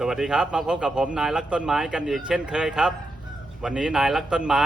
สวัสดีครับ มาพบกับผมนายรักต้นไม้กันอีกเช่นเคยครับ วันนี้นายรักต้นไม้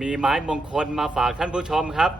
มีไม้มงคลมาฝากท่านผู้ชมครับ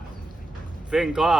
ซึ่งก็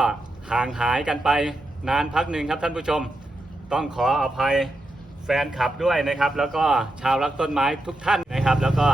ห่างหายกันไปนานพักหนึ่งครับท่านผู้ชม ต้องขออภัยแฟนคลับด้วยนะครับ แล้วก็ชาวรักต้นไม้ทุกท่านนะครับ แล้วก็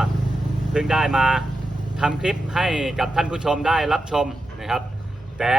เพิ่งได้มาทำคลิปให้กับท่านผู้ชมได้รับชมนะครับ แต่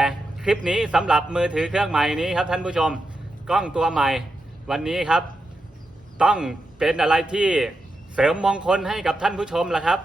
คลิปนี้สำหรับมือถือเครื่องใหม่นี้ครับท่านผู้ชม กล้องตัวใหม่วันนี้ครับ ต้องเป็นอะไรที่เสริมมงคลให้กับท่านผู้ชมละครับ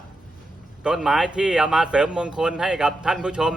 ต้นไม้ที่เอามาเสริมมงคลให้กับท่านผู้ชม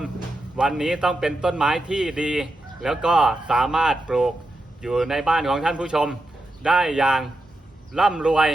วันนี้ต้องเป็นต้นไม้ที่ดี แล้วก็สามารถปลูกอยู่ในบ้านของท่านผู้ชม ได้อย่างร่ำรวย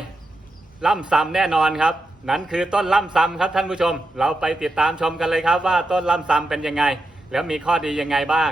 ร่ำซ้ำแน่นอนครับ นั้นคือต้นล่ำซ้ำครับท่านผู้ชม เราไปติดตามชมกันเลยครับว่าต้นล่ำซ้ำเป็นยังไง แล้วมีข้อดียังไงบ้าง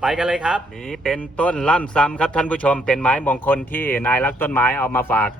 ไปกันเลยครับ นี่เป็นต้นล่ำซ้ำครับท่านผู้ชม เป็นไม้มงคลที่นายรักต้นไม้เอามาฝาก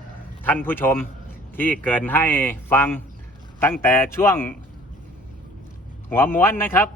ท่านผู้ชมที่เกินให้ฟังตั้งแต่ช่วงหัวม้วนนะครับ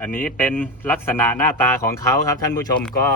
อันนี้เป็นลักษณะหน้าตาของเขาครับท่านผู้ชมก็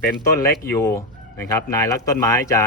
เป็นต้นเล็กอยู่นะครับ นายรักต้นไม้จะ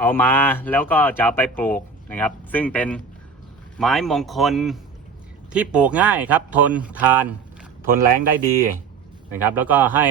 เอามาแล้วก็จะไปปลูกนะครับ ซึ่งเป็นไม้มงคลที่ปลูกง่ายครับ ทนทาน ทนแรงได้ดี นะครับ แล้วก็ให้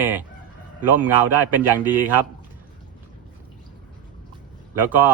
ร่มเงาได้เป็นอย่างดีครับ แล้วก็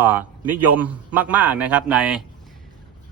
นิยมมากๆนะครับใน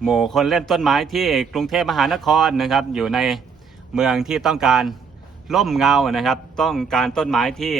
หมู่คนเล่นต้นไม้ที่กรุงเทพมหานครนะครับ อยู่ในเมืองที่ต้องการร่มเงานะครับ ต้องการต้นไม้ที่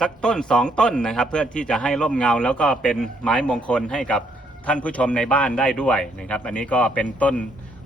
สักต้นสองต้นนะครับ เพื่อที่จะให้ร่มเงาแล้วก็เป็นไม้มงคลให้กับท่านผู้ชมในบ้านได้ด้วยนะครับ อันนี้ก็เป็นต้น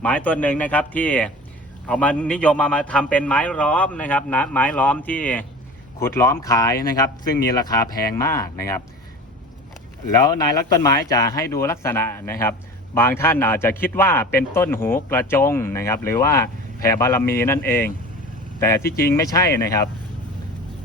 ไม้ต้นหนึ่งนะครับที่ เอามานิยมมามาทำเป็นไม้ล้อมนะครับนะไม้ล้อมที่ขุดล้อมขายนะครับ ซึ่งมีราคาแพงมากนะครับ แล้วนายรักต้นไม้จะให้ดูลักษณะนะครับ บางท่านอาจจะคิดว่าเป็นต้นหูกระจงนะครับ หรือว่าแผ่บารมีนั่นเอง แต่ที่จริงไม่ใช่นะครับ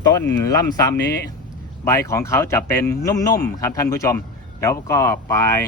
ต้นล่ำซ้ำนี้ ใบของเขาจะเป็นนุ่มๆครับท่านผู้ชม แล้วก็ปลาย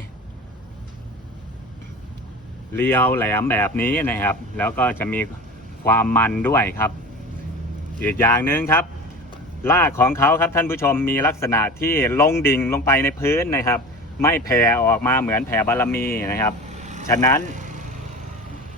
เรียวแหลมแบบนี้นะครับ แล้วก็จะมีความมันด้วยครับ อีกอย่างหนึ่งครับรากของเขาครับท่านผู้ชมมีลักษณะที่ลงดิ่งลงไปในพื้นนะครับ ไม่แผ่ออกมาเหมือนแผ่บารมีนะครับ ฉะนั้น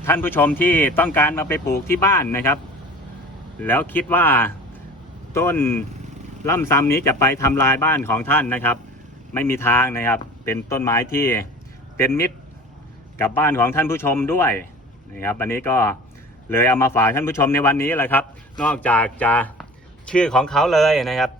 ท่านผู้ชมที่ต้องการมาไปปลูกที่บ้านนะครับ แล้วคิดว่าต้นล่ำซ้ำนี้จะไปทำลายบ้านของท่านนะครับ ไม่มีทางนะครับ เป็นต้นไม้ที่เป็นมิตร กับบ้านของท่านผู้ชมด้วยนะครับอันนี้ก็เลยเอามาฝากท่านผู้ชมในวันนี้แหละครับ นอกจากจะชื่อของเขาเลยนะครับ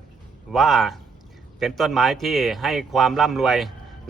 ว่าเป็นต้นไม้ที่ให้ความร่ำรวย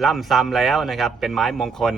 ร่ำซ้ำแล้วนะครับ เป็นไม้มงคล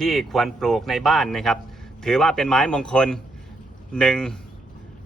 ที่ควรปลูกในบ้านนะครับ ถือว่าเป็นไม้มงคลหนึ่ง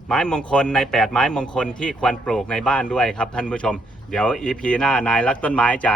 ไม้มงคลใน 8 ไม้มงคลที่ควรปลูกในบ้านด้วยครับท่านผู้ชม เดี๋ยว EP หน้านายรักต้นไม้จะ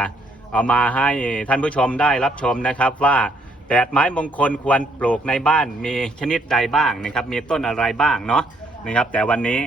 เอามาให้ท่านผู้ชมได้รับชมนะครับว่า แปดไม้มงคลควรปลูกในบ้านมีชนิดใดบ้างนะครับ มีต้นอะไรบ้างเนาะนะครับ แต่วันนี้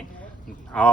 เอา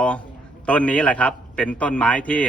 ต้นนี้แหละครับ เป็นต้นไม้ที่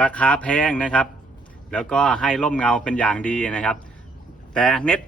ราคาแพงนะครับ แล้วก็ให้ร่มเงาเป็นอย่างดีนะครับ แต่เน็ต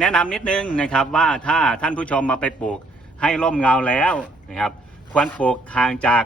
แนะนำนิดนึงนะครับว่าถ้าท่านผู้ชมมาไปปลูกให้ร่มเงาแล้วนะครับ ควรปลูกห่างจาก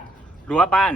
รั้วบ้าน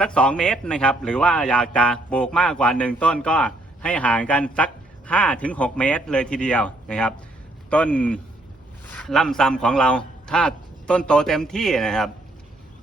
สัก 2 เมตรนะครับ หรือว่าอยากจะปลูกมากกว่า 1 ต้นก็ให้ห่างกันสัก 5ถึง6เมตรเลยทีเดียวนะครับ ต้นล่ำซำของเรา ถ้าต้นโตเต็มที่นะครับ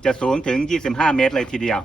จะสูงถึง 25 เมตรเลยทีเดียว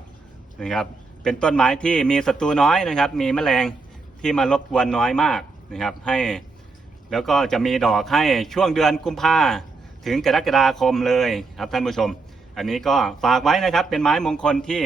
นะครับ เป็นต้นไม้ที่มีศัตรูน้อยนะครับ มีแมลงที่มารบกวนน้อยมากนะครับให้แล้วก็จะมีดอกให้ช่วงเดือนกุมภาถึงกรกฎาคมเลยครับท่านผู้ชม อันนี้ก็ฝากไว้นะครับเป็นไม้มงคลที่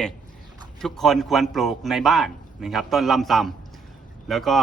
ทุกคนควรปลูกในบ้านนะครับ ต้นลำซำแล้วก็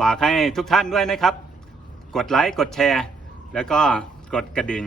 ฝากให้ทุกท่านด้วยนะครับ กดไลค์กดแชร์ แล้วก็กดกระดิ่ง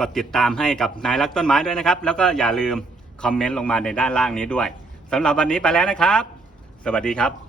กดติดตามให้กับนายรักต้นไม้ด้วยนะครับ แล้วก็อย่าลืมคอมเมนต์ลงมาในด้านล่างนี้ด้วยสำหรับวันนี้ไปแล้วนะครับ สวัสดีครับ